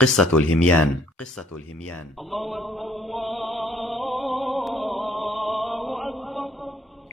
قصة الهميان. قصة الهميان.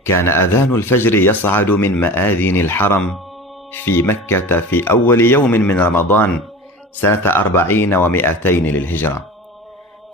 كان أذان الفجر يصعد من مآذن الحرم في مكة في أول يوم من رمضان سنة أربعين ومائتين للهجرة.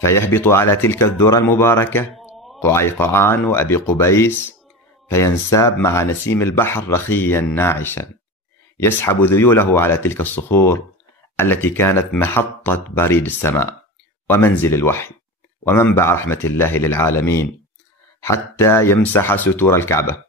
فيهبط على تلك الذرة المباركة قعيقعان وأبي قبيس فينساب مع نسيم البحر رخيا ناعشا. يسحب ذيوله على تلك الصخور التي كانت محطة بريد السماء ومنزل الوحي ومنبع رحمة الله للعالمين حتى يمسح ستور الكعبة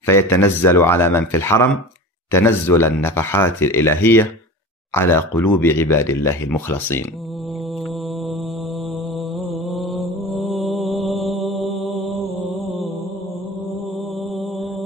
فيتنزل على من في الحرم تنزل النفحات الإلهية على قلوب عباد الله المخلصين.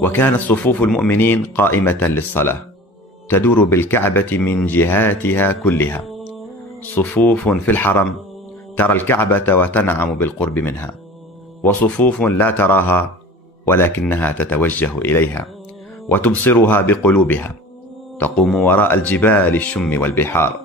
وكانت صفوف المؤمنين قائمة للصلاة تدور بالكعبة من جهاتها كلها. صفوف في الحرم ترى الكعبة وتنعم بالقرب منها. وصفوف لا تراها ولكنها تتوجه إليها وتبصرها بقلوبها. تقوم وراء الجبال الشم والبحار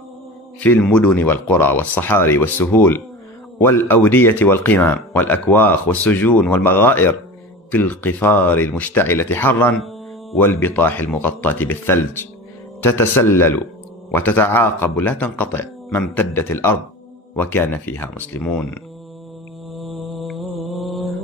في المدن والقرى والصحاري والسهول والأودية والقمام والأكواخ والسجون والمغائر في القفار المشتعلة حرا والبطاح المغطاة بالثلج. تتسلل وتتعاقب لا تنقطع ما امتدت الأرض وكان فيها مسلمون.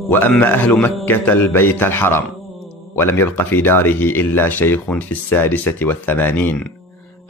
وأما أهل مكة البيت الحرام ولم يبق في داره إلا شيخ في السادسة والثمانين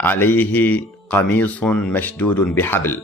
عليه قميص مشدود بحبل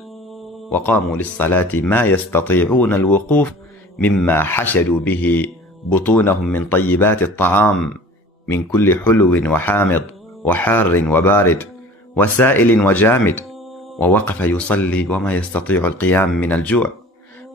وقاموا للصلاة ما يستطيعون الوقوف مما حشدوا به بطونهم من طيبات الطعام من كل حلو وحامض. وحار وبارد وسائل وجامد ووقف يصلي وما يستطيع القيام من الجوع.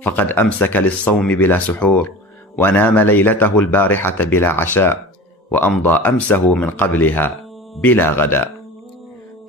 فقد أمسك للصوم بلا سحور ونام ليلته البارحة بلا عشاء وأمضى أمسه من قبلها بلا غداء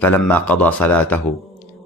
فلما قضى صلاته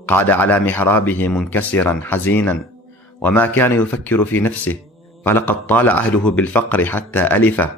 قعد على محرابه منكسرا حزينا وما كان يفكر في نفسه فلقد طال عهده بالفقر حتى ألفه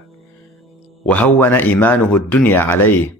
وهون إيمانه الدنيا عليه.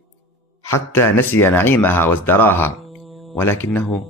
حتى نسي نعيمها وازدراها ولكنه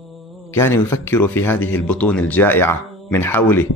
كان يفكر في هذه البطون الجائعة من حوله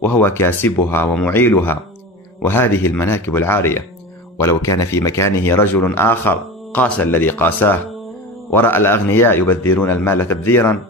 وهو كاسبها ومعيلها وهذه المناكب العارية. ولو كان في مكانه رجل آخر قاس الذي قاساه ورأى الأغنياء يبذرون المال تبذيرا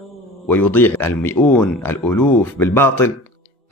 ويضيع المئون الألوف بالباطل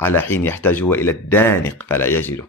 على حين يحتاج هو إلى الدانق فلا يجده.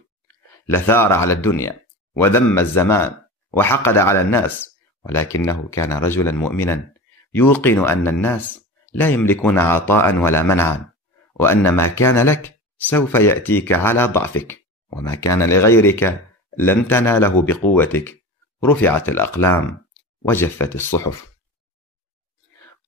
لثار على الدنيا وذم الزمان وحقد على الناس ولكنه كان رجلا مؤمنا. يوقن أن الناس لا يملكون عطاء ولا منعا وأن ما كان لك سوف يأتيك على ضعفك وما كان لغيرك لن تناله بقوتك. رفعت الأقلام وجفت الصحف.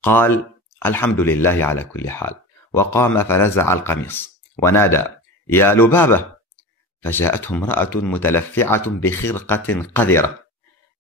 قال الحمد لله على كل حال. وقام فنزع القميص ونادى يا لبابة! فجاءته امرأة متلفعة بخرقة قذرة.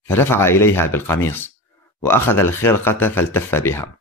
فدفع إليها بالقميص وأخذ الخرقة فالتف بها.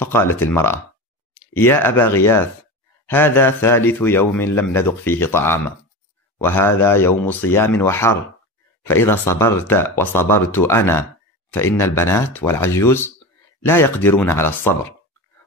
فقالت المرأة يا أبا غياث هذا ثالث يوم لم نذق فيه طعاما وهذا يوم صيام وحر فإذا صبرت وصبرت أنا فإن البنات والعجوز لا يقدرون على الصبر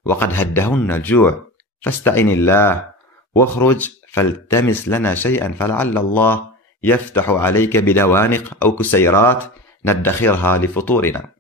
وقد هدهن الجوع فاستعن الله واخرج فالتمس لنا شيئا فلعل الله يفتح عليك بدوانق أو كسيرات ندخرها لفطورنا.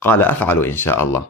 قال أفعل إن شاء الله.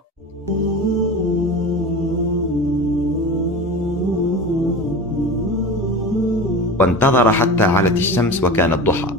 وانتظر حتى علت الشمس وكان الضحى.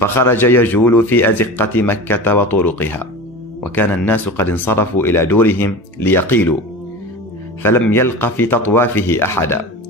فخرج يجول في أزقة مكة وطرقها. وكان الناس قد انصرفوا إلى دورهم ليقيلوا. فلم يلق في تطوافه أحدا.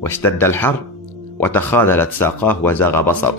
واشتد الحر وتخاذلت ساقاه وزاغ بصره.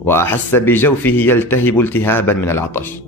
وأحس بجوفه يلتهب التهابا من العطش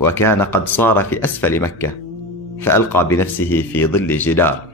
وكان قد صار في أسفل مكة فألقى بنفسه في ظل جدار.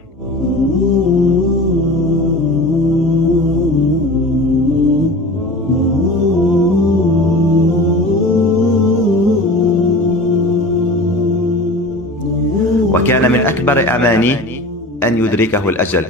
وكان من أكبر أمانيه أن يدركه الأجل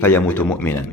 فيموت مؤمنا.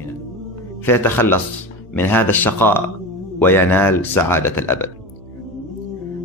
فيتخلص من هذا الشقاء. وينال سعادة الأبد.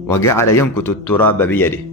وجعل ينكت التراب بيده.